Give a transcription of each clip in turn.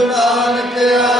ਗੁਰਮੁਖ ਨਾਨਕ ਆਰਾਧਿਆ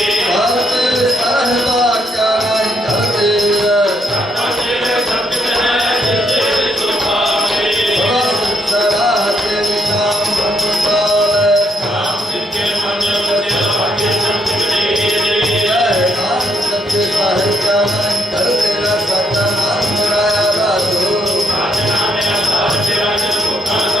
ਸਾਰ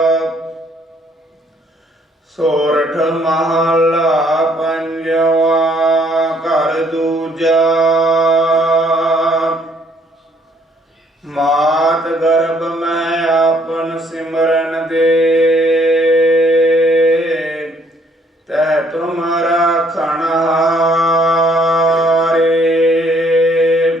ਤੁਮਰਾ ਖਣਹਾਰੇ।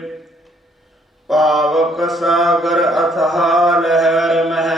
ਪਾਵਕ ਸਾਗਰ ਅਥਾਹ ਲਹਿਰ ਮਹਿ।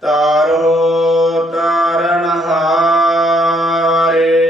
ਤਾਰੋ ਤਾਰਨ ਹਾਰੇ।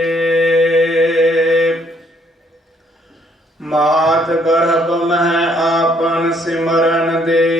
ਮਾਤ ਗਰਭ ਮਹਿ ਆਪਨ ਸਿਮਰਨ ਦੇ।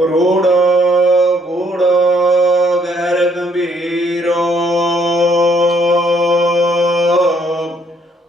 ਰੂੜ, ਗੂੜ ਗਹਿਰ ਗੰਭੀਰ।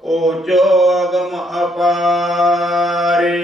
ਓਚੋ ਅਗਮ ਅਪਾਰੇ।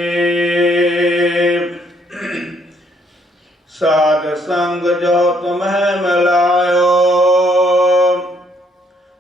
ਸਾਧ ਸੰਗ ਜੋ ਤੁਮਹਿ ਮਿਲਾਇਓ,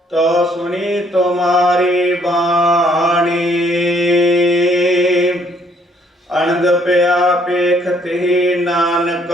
ਤੋ ਸੁਣੀ ਤੁਮਾਰੀ ਬਾਣੀ। ਪਿਆ ਪੇਖਤੇ ਨਾਨਕ,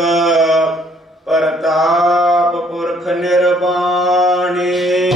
ਪ੍ਰਤਾਪ ਪੁਰਖ ਨਿਰਵਾਣੀ।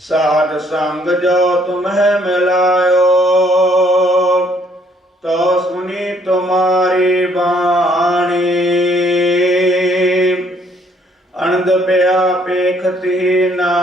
ਸਾਧ ਸੰਗ ਜੋ ਤੁਮਹਿ ਮਿਲਾਇਓ, ਤੋ ਸੁਨੀ ਤੁਮਾਰੀ ਬਾਣੀ। ਅਨੰਦ ਪਿਆ ਪੇਖਤੀ ਨਾਨਕ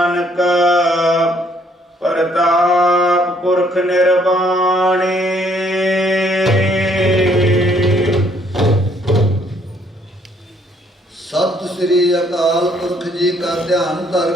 ਨਿਰਵਾਣੀ। ਸਤਿ ਸ੍ਰੀ ਅਕਾਲ ਪੁਰਖ ਜੀ ਕਾ ਧਿਆਨ ਧਰ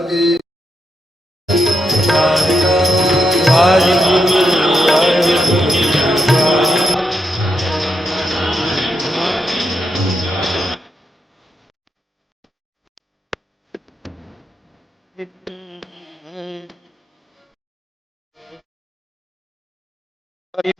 ਕੇ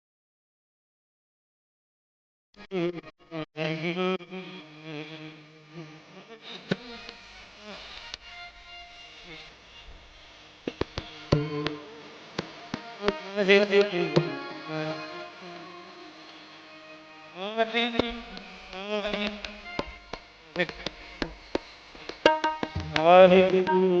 ਵਾਹਿਗੁਰੂ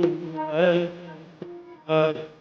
ਵਾਹਿਗੁਰੂ